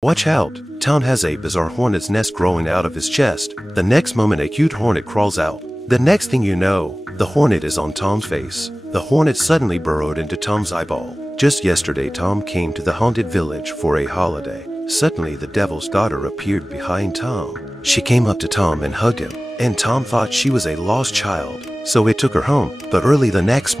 Watch out, Tom has a bizarre hornet's nest growing out of his chest. The next moment a cute hornet crawls out. The next thing you know, the hornet is on Tom's face. The hornet suddenly burrowed into Tom's eyeball. Just yesterday Tom came to the haunted village for a holiday. Suddenly the devil's daughter appeared behind Tom. She came up to Tom and hugged him, and Tom thought she was a lost child, so he took her home. But early the next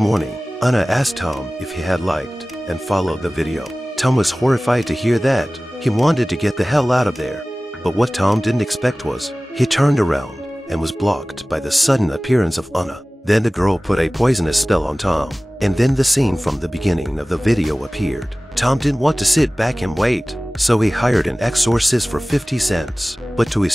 morning, Anna asked Tom if he had liked and followed the video. Tom was horrified to hear that. He wanted to get the hell out of there. But what Tom didn't expect was, he turned around and was blocked by the sudden appearance of Anna. Then the girl put a poisonous spell on Tom, and then the scene from the beginning of the video appeared. Tom didn't want to sit back and wait, so he hired an exorcist for 50 cents. But to his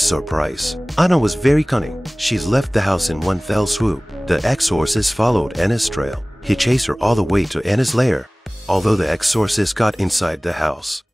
surprise, Anna was very cunning. She's left the house in one fell swoop. The exorcist followed Anna's trail. He chased her all the way to Anna's lair. Although the exorcist got inside the house,